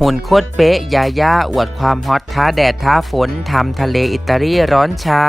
หุ่นโคตรเป๊ะ ยาย่าอวดความฮอตท้าแดดท้าฝนทำทะเลอิตาลีร้อนชา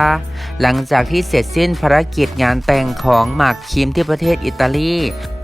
หลังจากที่เสร็จสิ้นภารกิจงานแต่งของหมากคิมที่ประเทศอิตาลี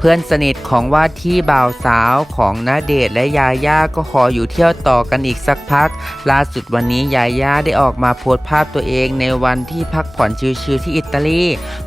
เพื่อนสนิทของว่าที่บ่าวสาวของนาเดชและยาย่าก็ขออยู่เที่ยวต่อกันอีกสักพัก ล่าสุดวันนี้ยาย่าได้ออกมาโพสต์ภาพตัวเองในวันที่พักผ่อนชิลๆที่อิตาลี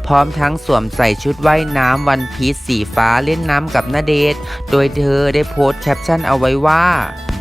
พร้อมทั้งสวมใส่ชุดว่ายน้ำวันพีซสีฟ้าเล่นน้ำกับนาเดช โดยเธอได้โพสต์แคปชั่นเอาไว้ว่า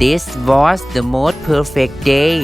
This was the most perfect day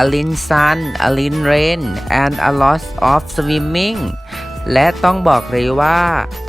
a l i n sun a l i n rain and a lot of swimming และต้องบอกเลยว่า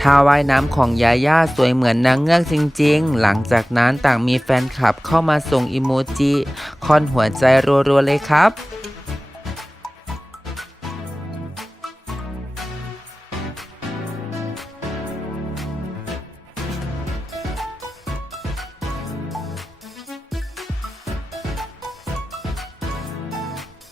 ท่าว่ายน้ำของยาย่าสวยเหมือนนางเงือกจริงๆ หลังจากนั้นต่างมีแฟนคลับเข้ามาส่งอิโมจิคอนหัวใจรัวๆเลยครับ